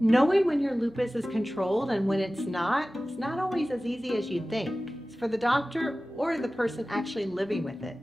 Knowing when your lupus is controlled and when it's not, it's not always as easy as you'd think. It's for the doctor or the person actually living with it.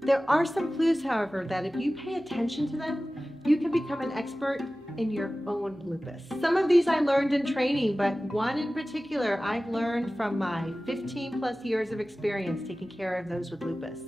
There are some clues, however, that if you pay attention to them, you can become an expert in your own lupus. Some of these I learned in training, but one in particular I've learned from my 15 plus years of experience taking care of those with lupus.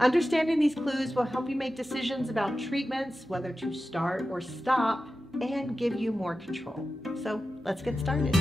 Understanding these clues will help you make decisions about treatments, whether to start or stop, and give you more control. So let's get started.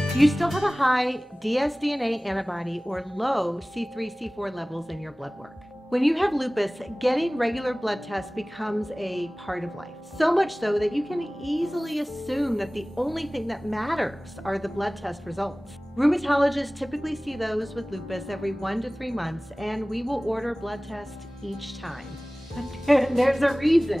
You still have a high dsDNA antibody or low C3-C4 levels in your blood work. When you have lupus, getting regular blood tests becomes a part of life. So much so that you can easily assume that the only thing that matters are the blood test results. Rheumatologists typically see those with lupus every one to three months, and we will order blood tests each time. There's a reason.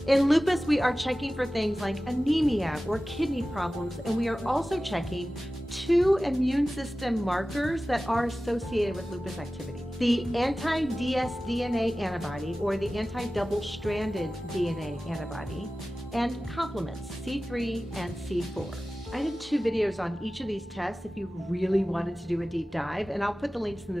In lupus, we are checking for things like anemia or kidney problems, and we are also checking two immune system markers that are associated with lupus activity. The anti-dsDNA antibody, or the anti-double-stranded DNA antibody, and complements C3 and C4. I did two videos on each of these tests if you really wanted to do a deep dive, and I'll put the links in the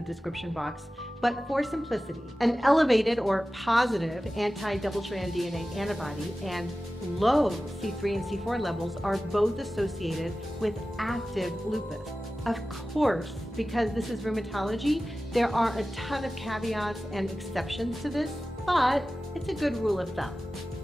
description box. But for simplicity, an elevated or positive anti-double-strand DNA antibody and low C3 and C4 levels are both associated with active lupus. Of course, because this is rheumatology, there are a ton of caveats and exceptions to this, but it's a good rule of thumb.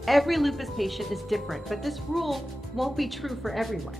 Every lupus patient is different, but this rule won't be true for everyone.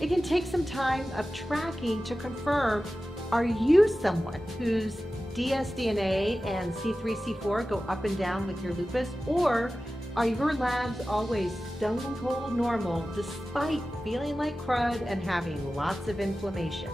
It can take some time of tracking to confirm, are you someone whose dsDNA and C3-C4 go up and down with your lupus, or are your labs always stone cold normal despite feeling like crud and having lots of inflammation?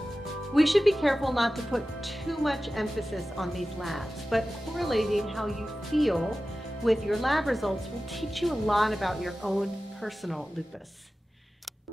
We should be careful not to put too much emphasis on these labs, but correlating how you feel with your lab results will teach you a lot about your own personal lupus.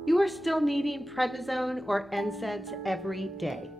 You are still needing prednisone or NSAIDs every day.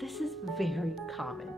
This is very common.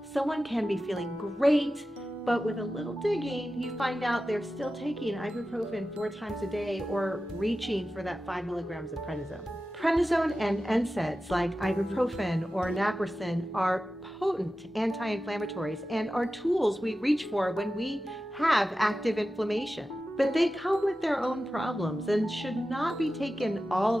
Someone can be feeling great, but with a little digging, you find out they're still taking ibuprofen four times a day or reaching for that five milligrams of prednisone. Prednisone and NSAIDs like ibuprofen or naproxen are potent anti-inflammatories and are tools we reach for when we have active inflammation but they come with their own problems and should not be taken all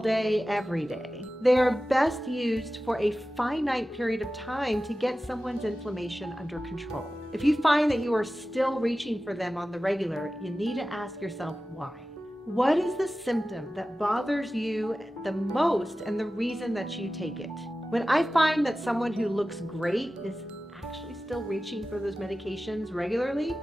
day, every day. They are best used for a finite period of time to get someone's inflammation under control. If you find that you are still reaching for them on the regular, you need to ask yourself why. What is the symptom that bothers you the most and the reason that you take it? When I find that someone who looks great is actually still reaching for those medications regularly,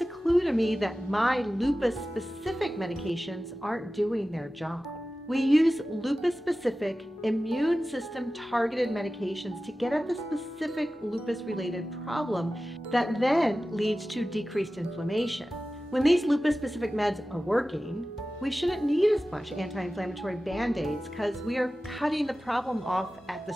it's a clue to me that my lupus specific medications aren't doing their job. We use lupus specific immune system targeted medications to get at the specific lupus related problem that then leads to decreased inflammation. When these lupus specific meds are working, we shouldn't need as much anti-inflammatory band-aids because we are cutting the problem off at the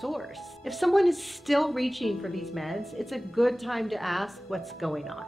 source. If someone is still reaching for these meds, it's a good time to ask what's going on.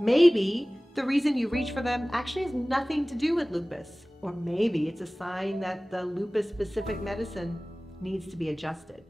Maybe the reason you reach for them actually has nothing to do with lupus. Or maybe it's a sign that the lupus specific medicine needs to be adjusted.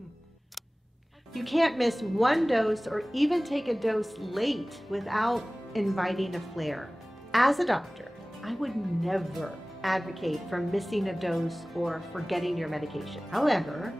You can't miss one dose or even take a dose late without inviting a flare. As a doctor, I would never advocate for missing a dose or forgetting your medication. However,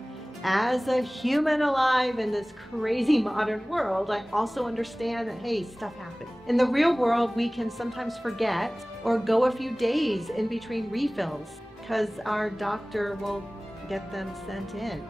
as a human alive in this crazy modern world, I also understand that, hey, stuff happens. In the real world, we can sometimes forget or go a few days in between refills because our doctor will get them sent in.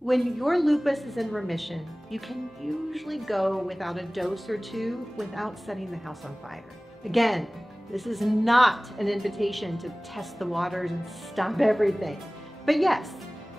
When your lupus is in remission, you can usually go without a dose or two without setting the house on fire. Again, this is not an invitation to test the waters and stop everything. But yes,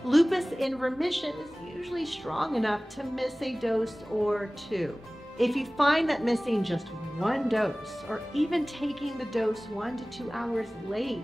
lupus in remission is usually strong enough to miss a dose or two. If you find that missing just one dose or even taking the dose one to two hours late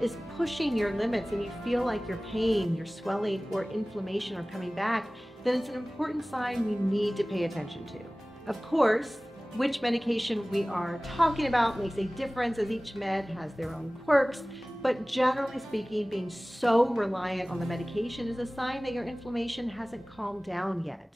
is pushing your limits and you feel like your pain, your swelling, or inflammation are coming back, then it's an important sign we need to pay attention to. Of course, which medication we are talking about makes a difference as each med has their own quirks, but generally speaking, being so reliant on the medication is a sign that your inflammation hasn't calmed down yet.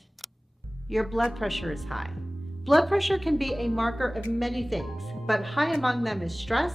Your blood pressure is high. Blood pressure can be a marker of many things, but high among them is stress,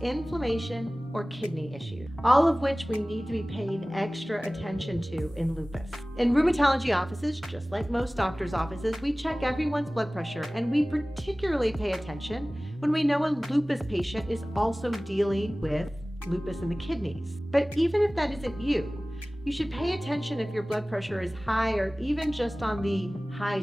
inflammation, or kidney issues, all of which we need to be paying extra attention to in lupus. In rheumatology offices, just like most doctors' offices, we check everyone's blood pressure and we particularly pay attention when we know a lupus patient is also dealing with lupus in the kidneys. But even if that isn't you, you should pay attention if your blood pressure is high or even just on the high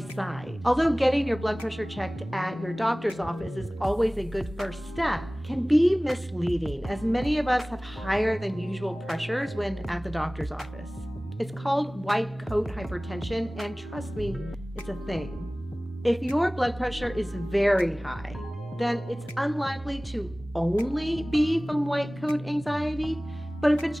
side. Although getting your blood pressure checked at your doctor's office is always a good first step, can be misleading as many of us have higher than usual pressures when at the doctor's office. It's called white coat hypertension and trust me, it's a thing. If your blood pressure is very high, then it's unlikely to only be from white coat anxiety, but if it's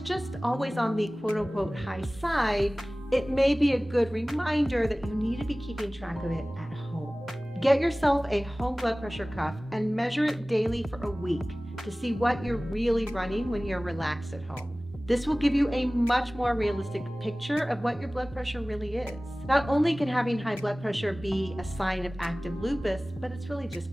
just always on the quote unquote high side, it may be a good reminder that you need to be keeping track of it at home. Get yourself a home blood pressure cuff and measure it daily for a week to see what you're really running when you're relaxed at home. This will give you a much more realistic picture of what your blood pressure really is. Not only can having high blood pressure be a sign of active lupus, but it's really just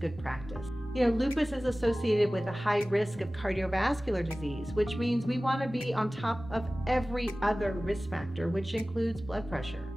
good practice. You know, lupus is associated with a high risk of cardiovascular disease, which means we want to be on top of every other risk factor, which includes blood pressure.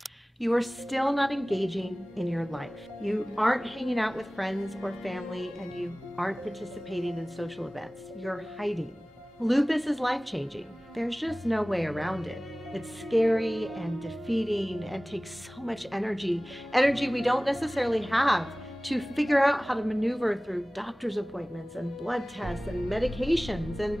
You are still not engaging in your life. You aren't hanging out with friends or family, and you aren't participating in social events. You're hiding. Lupus is life changing. There's just no way around it. It's scary and defeating and takes so much energy, energy we don't necessarily have to figure out how to maneuver through doctor's appointments and blood tests and medications and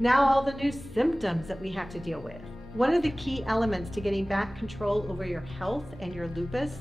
now all the new symptoms that we have to deal with. One of the key elements to getting back control over your health and your lupus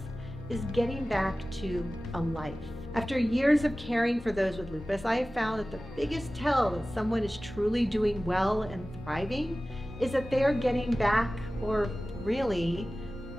is getting back to a life. After years of caring for those with lupus, I have found that the biggest tell that someone is truly doing well and thriving is that they are getting back or really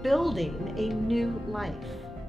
building a new life,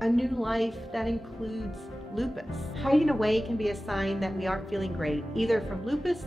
a new life that includes lupus. Hiding away can be a sign that we aren't feeling great, either from lupus,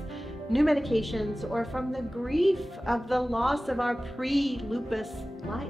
new medications, or from the grief of the loss of our pre-lupus life.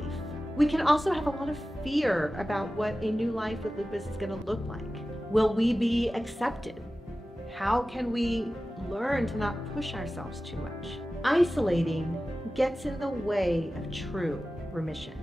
We can also have a lot of fear about what a new life with lupus is going to look like. Will we be accepted? How can we learn to not push ourselves too much? Isolating gets in the way of true remission.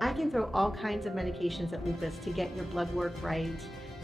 I can throw all kinds of medications at lupus to get your blood work right,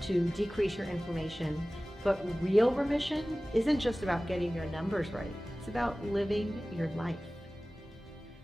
to decrease your inflammation, but real remission isn't just about getting your numbers right. It's about living your life.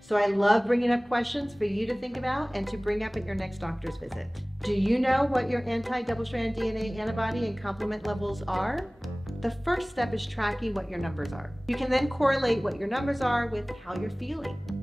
So I love bringing up questions for you to think about and to bring up at your next doctor's visit. Do you know what your anti-double-strand DNA antibody and complement levels are? The first step is tracking what your numbers are. You can then correlate what your numbers are with how you're feeling.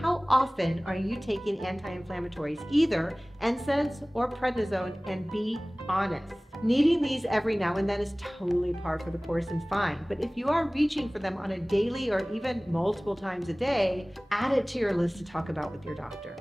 How often are you taking anti-inflammatories, either NSAIDs or prednisone, and be honest. Needing these every now and then is totally par for the course and fine, but if you are reaching for them on a daily or even multiple times a day, add it to your list to talk about with your doctor.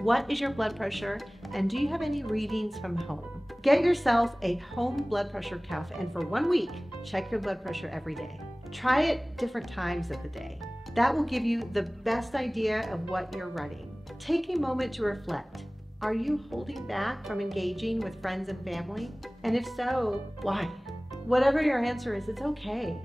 What is your blood pressure and do you have any readings from home? Get yourself a home blood pressure cuff and for one week, check your blood pressure every day. Try it different times of the day. That will give you the best idea of what you're running. Take a moment to reflect. Are you holding back from engaging with friends and family? And if so, why? Whatever your answer is, it's okay.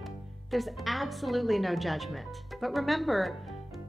There's absolutely no judgment. But remember,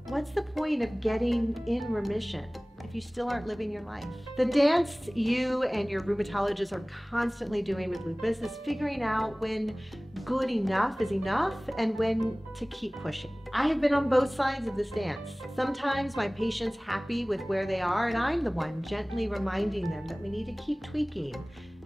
what's the point of getting in remission? You still aren't living your life. The dance you and your rheumatologist are constantly doing with lupus is figuring out when good enough is enough and when to keep pushing. I have been on both sides of this dance. Sometimes my patient's happy with where they are and I'm the one gently reminding them that we need to keep tweaking.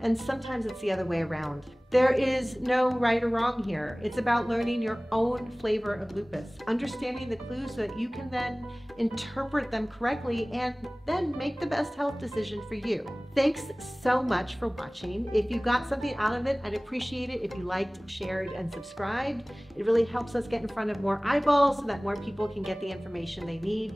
And sometimes it's the other way around. There is no right or wrong here. It's about learning your own flavor of lupus, understanding the clues so that you can then interpret them correctly and then make the best health decision for you. Thanks so much for watching. If you got something out of it, I'd appreciate it if you liked, shared, and subscribed. It really helps us get in front of more eyeballs so that more people can get the information they need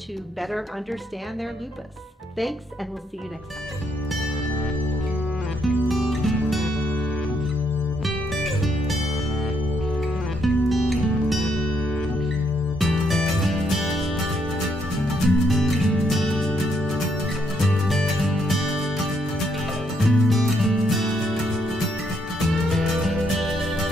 to better understand their lupus. Thanks, and we'll see you next time.